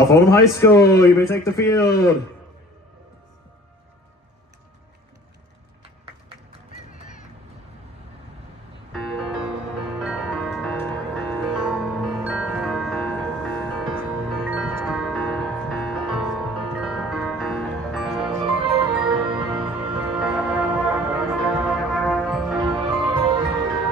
South Oldham High School, you may take the field.